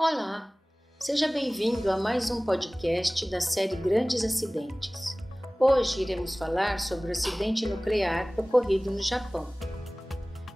Olá, seja bem-vindo a mais um podcast da série Grandes Acidentes. Hoje iremos falar sobre o acidente nuclear ocorrido no Japão.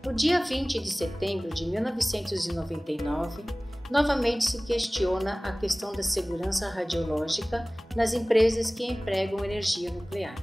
No dia 20 de setembro de 1999, novamente se questiona a questão da segurança radiológica nas empresas que empregam energia nuclear.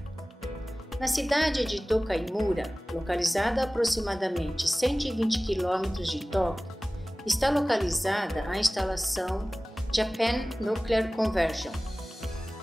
Na cidade de Tokaimura, localizada a aproximadamente 120 quilômetros de Tóquio, está localizada a instalação Japan Nuclear Conversion,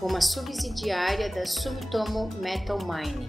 uma subsidiária da Sumitomo Metal Mining,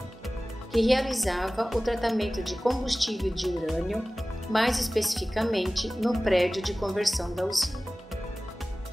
que realizava o tratamento de combustível de urânio, mais especificamente no prédio de conversão da usina.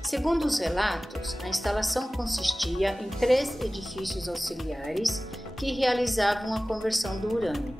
Segundo os relatos, a instalação consistia em três edifícios auxiliares que realizavam a conversão do urânio.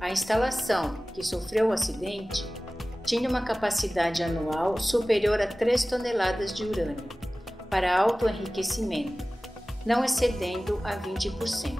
A instalação, que sofreu o acidente, tinha uma capacidade anual superior a 3 toneladas de urânio para autoenriquecimento, não excedendo a 20%.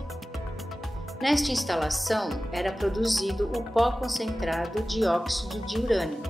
Nesta instalação era produzido o pó concentrado de óxido de urânio,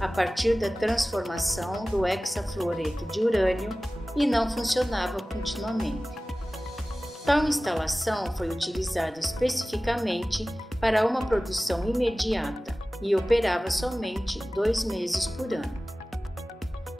a partir da transformação do hexafluoreto de urânio e não funcionava continuamente. Tal instalação foi utilizada especificamente para uma produção imediata e operava somente dois meses por ano.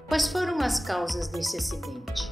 Quais foram as causas desse acidente?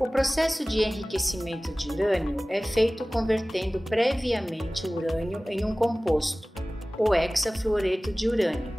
O processo de enriquecimento de urânio é feito convertendo previamente o urânio em um composto, o hexafluoreto de urânio,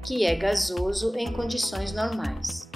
que é gasoso em condições normais.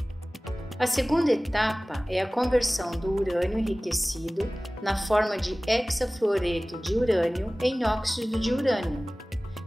A segunda etapa é a conversão do urânio enriquecido na forma de hexafluoreto de urânio em óxido de urânio,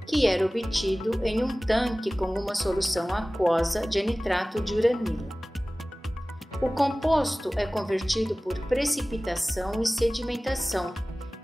que era obtido em um tanque com uma solução aquosa de nitrato de uranilo. O composto é convertido por precipitação e sedimentação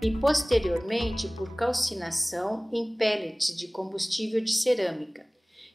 e posteriormente por calcinação em pellets de combustível de cerâmica,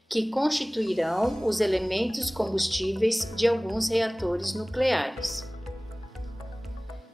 que constituirão os elementos combustíveis de alguns reatores nucleares.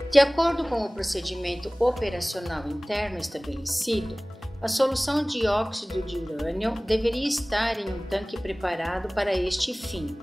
De acordo com o procedimento operacional interno estabelecido, a solução de óxido de urânio deveria estar em um tanque preparado para este fim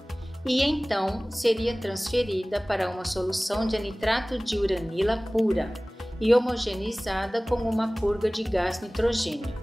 e então seria transferida para uma solução de nitrato de uranila pura e homogeneizada com uma purga de gás nitrogênio.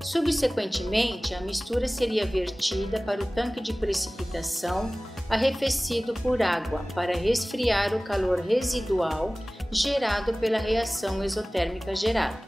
Subsequentemente, a mistura seria vertida para o tanque de precipitação arrefecido por água para resfriar o calor residual gerado pela reação exotérmica gerada.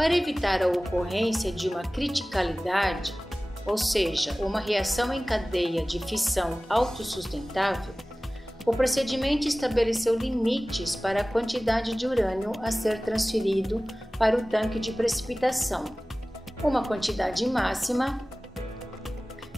Para evitar a ocorrência de uma criticalidade, ou seja, uma reação em cadeia de fissão autossustentável, o procedimento estabeleceu limites para a quantidade de urânio a ser transferido para o tanque de precipitação, uma quantidade máxima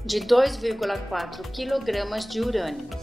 de 2,4 kg de urânio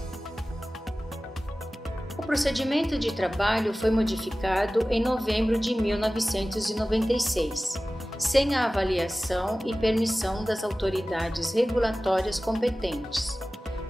procedimento de trabalho foi modificado em novembro de 1996, sem a avaliação e permissão das autoridades regulatórias competentes,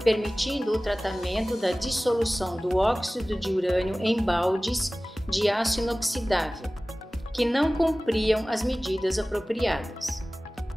permitindo o tratamento da dissolução do óxido de urânio em baldes de aço inoxidável, que não cumpriam as medidas apropriadas.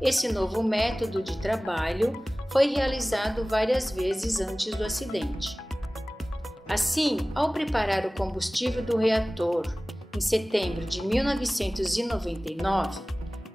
Esse novo método de trabalho foi realizado várias vezes antes do acidente. Assim, ao preparar o combustível do reator em setembro de 1999,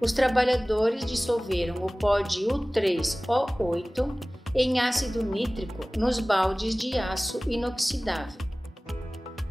os trabalhadores dissolveram o pó de U3O8 em ácido nítrico nos baldes de aço inoxidável.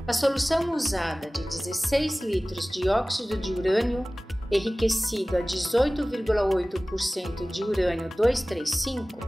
A solução usada de 16 litros de óxido de urânio enriquecido a 18,8% de urânio 235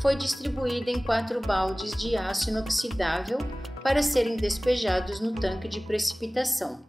foi distribuída em quatro baldes de aço inoxidável para serem despejados no tanque de precipitação.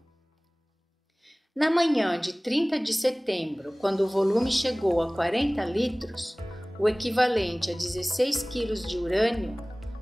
Na manhã de 30 de setembro, quando o volume chegou a 40 litros, o equivalente a 16 quilos de urânio,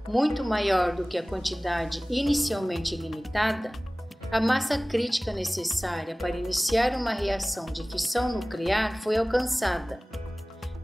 muito maior do que a quantidade inicialmente limitada, a massa crítica necessária para iniciar uma reação de fissão nuclear foi alcançada,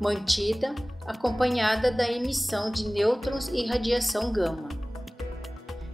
mantida acompanhada da emissão de nêutrons e radiação gama.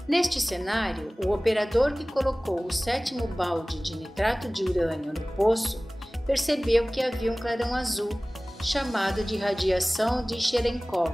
Neste cenário, o operador que colocou o sétimo balde de nitrato de urânio no poço percebeu que havia um clarão azul, chamado de radiação de Cherenkov.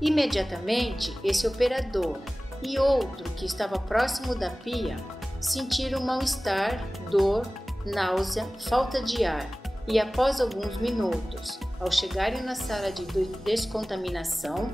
Imediatamente, esse operador e outro que estava próximo da pia sentiram mal-estar, dor, náusea, falta de ar e, após alguns minutos, ao chegarem na sala de descontaminação,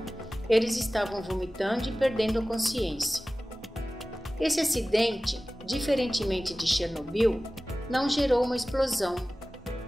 eles estavam vomitando e perdendo a consciência. Esse acidente, diferentemente de Chernobyl, não gerou uma explosão.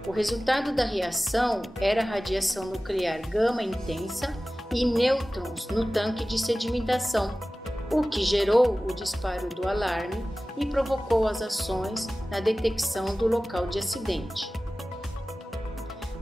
O resultado da reação era radiação nuclear gama intensa e nêutrons no tanque de sedimentação, o que gerou o disparo do alarme e provocou as ações na detecção do local de acidente.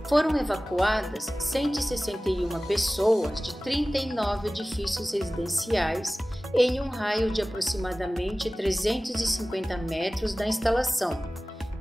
Foram evacuadas 161 pessoas de 39 edifícios residenciais em um raio de aproximadamente 350 metros da instalação,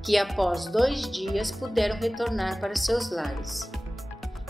que após dois dias puderam retornar para seus lares.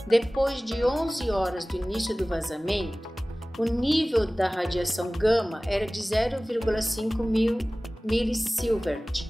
Depois de 11 horas do início do vazamento, o nível da radiação gama era de 0,5 mil milisievert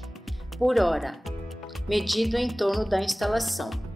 por hora, medido em torno da instalação.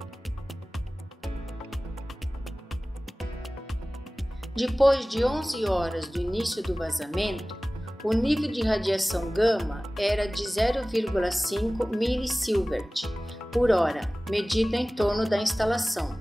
Depois de 11 horas do início do vazamento, o nível de radiação gama era de 0,5 milisievert por hora, medido em torno da instalação.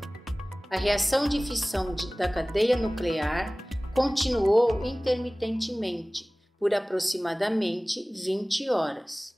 A reação de fissão de, da cadeia nuclear continuou intermitentemente por aproximadamente 20 horas.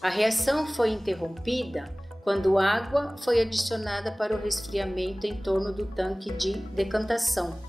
A reação foi interrompida quando água foi adicionada para o resfriamento em torno do tanque de decantação.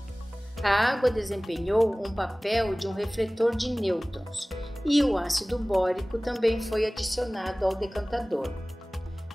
A água desempenhou um papel de um refletor de nêutrons e o ácido bórico também foi adicionado ao decantador.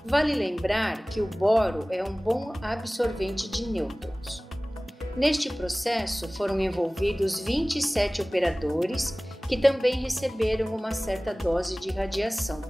Vale lembrar que o boro é um bom absorvente de nêutrons. Neste processo foram envolvidos 27 operadores que também receberam uma certa dose de radiação.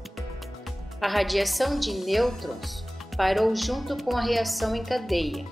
A radiação de nêutrons parou junto com a reação em cadeia,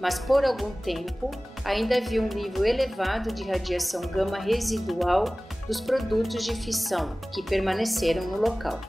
mas por algum tempo ainda havia um nível elevado de radiação gama residual dos produtos de fissão que permaneceram no local.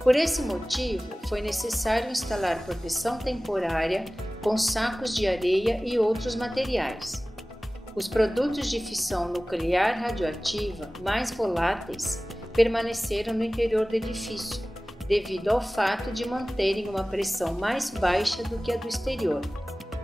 Por esse motivo, foi necessário instalar proteção temporária com sacos de areia e outros materiais. Os produtos de fissão nuclear radioativa mais voláteis permaneceram no interior do edifício, devido ao fato de manterem uma pressão mais baixa do que a do exterior,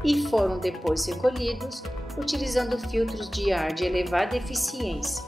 e foram depois recolhidos utilizando filtros de ar de elevada eficiência.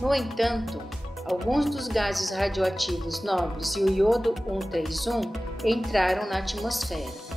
No entanto, alguns dos gases radioativos nobres e o iodo 131 entraram na atmosfera.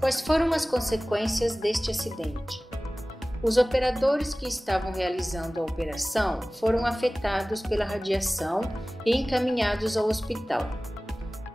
Quais foram as consequências deste acidente? Os operadores que estavam realizando a operação foram afetados pela radiação e encaminhados ao hospital.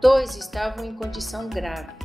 Dois estavam em condição grave.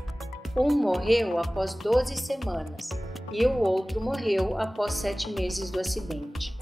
Um morreu após 12 semanas e o outro morreu após sete meses do acidente.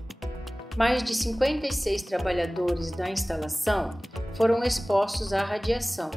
Mais de 56 trabalhadores da instalação foram expostos à radiação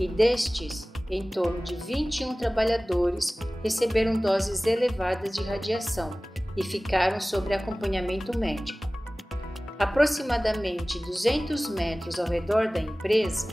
e destes, em torno de 21 trabalhadores receberam doses elevadas de radiação e ficaram sob acompanhamento médico. Aproximadamente 200 metros ao redor da empresa,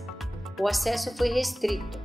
o acesso foi restrito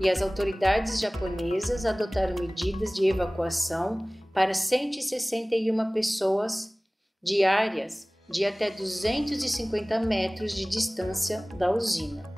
e as autoridades japonesas adotaram medidas de evacuação para 161 pessoas de áreas de até 250 metros de distância da usina.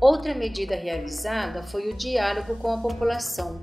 Outra medida realizada foi o diálogo com a população.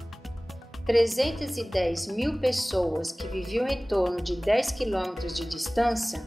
310 mil pessoas que viviam em torno de 10 quilômetros de distância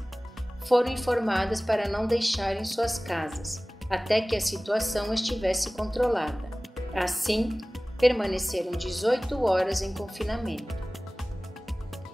foram informadas para não deixarem suas casas até que a situação estivesse controlada. Assim, permaneceram 18 horas em confinamento.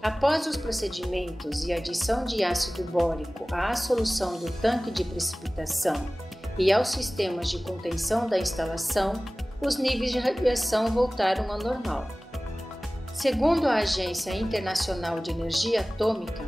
Após os procedimentos e adição de ácido bórico à solução do tanque de precipitação e aos sistemas de contenção da instalação, os níveis de radiação voltaram ao normal. Segundo a Agência Internacional de Energia Atômica,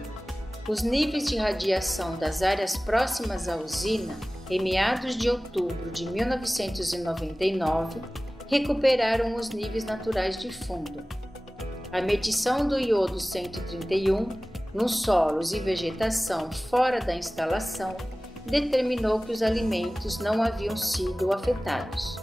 os níveis de radiação das áreas próximas à usina, em meados de outubro de 1999, recuperaram os níveis naturais de fundo, a medição do iodo 131 nos solos e vegetação fora da instalação determinou que os alimentos não haviam sido afetados.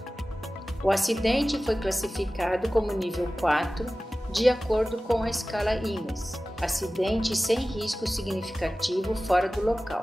O acidente foi classificado como nível 4 de acordo com a escala INES, acidente sem risco significativo fora do local.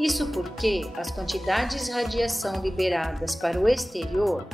Isso porque as quantidades de radiação liberadas para o exterior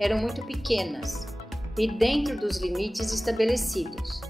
eram muito pequenas e dentro dos limites estabelecidos.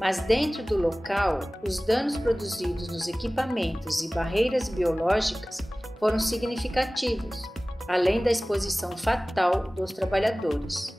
Mas dentro do local, os danos produzidos nos equipamentos e barreiras biológicas foram significativos, além da exposição fatal dos trabalhadores.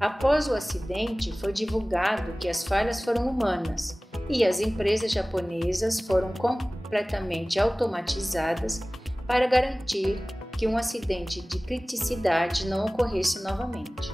Após o acidente, foi divulgado que as falhas foram humanas e as empresas japonesas foram completamente automatizadas para garantir que um acidente de criticidade não ocorresse novamente.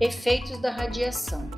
Efeitos da radiação.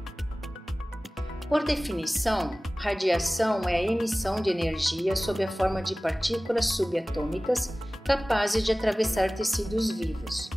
Por definição, radiação é a emissão de energia sob a forma de partículas subatômicas capazes de atravessar tecidos vivos.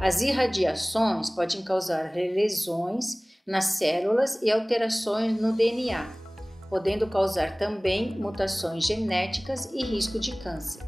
As irradiações podem causar lesões nas células e alterações no DNA, podendo causar também mutações genéticas e risco de câncer.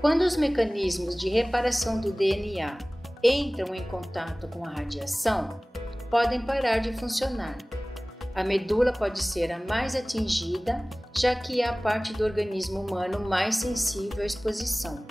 Quando os mecanismos de reparação do DNA entram em contato com a radiação, podem parar de funcionar. A medula pode ser a mais atingida, já que é a parte do organismo humano mais sensível à exposição.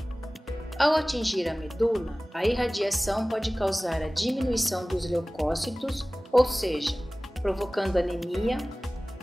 Ao atingir a medula, a irradiação pode causar a diminuição dos leucócitos, ou seja, provocando anemia,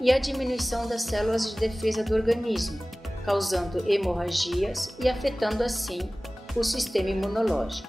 e a diminuição das células de defesa do organismo, causando hemorragias e afetando assim o sistema imunológico.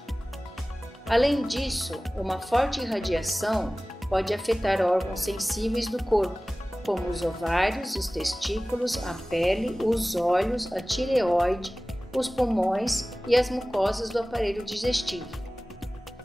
Além disso, uma forte irradiação pode afetar órgãos sensíveis do corpo, como os ovários, os testículos, a pele, os olhos, a tireoide, os pulmões e as mucosas do aparelho digestivo.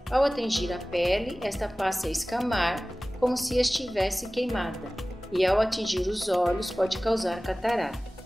Ao atingir a pele, esta passa a escamar como se estivesse queimada, e ao atingir os olhos pode causar catarata.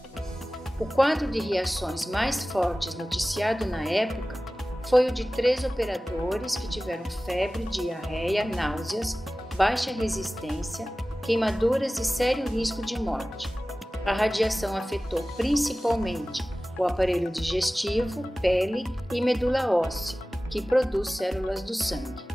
O quadro de reações mais fortes noticiado na época foi o de três operadores que tiveram febre, diarreia, náuseas, baixa resistência, queimaduras e sério risco de morte. A radiação afetou principalmente o aparelho digestivo, pele e medula óssea, que produz células do sangue.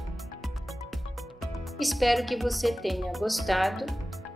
Espero que você tenha gostado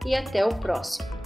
e até o próximo.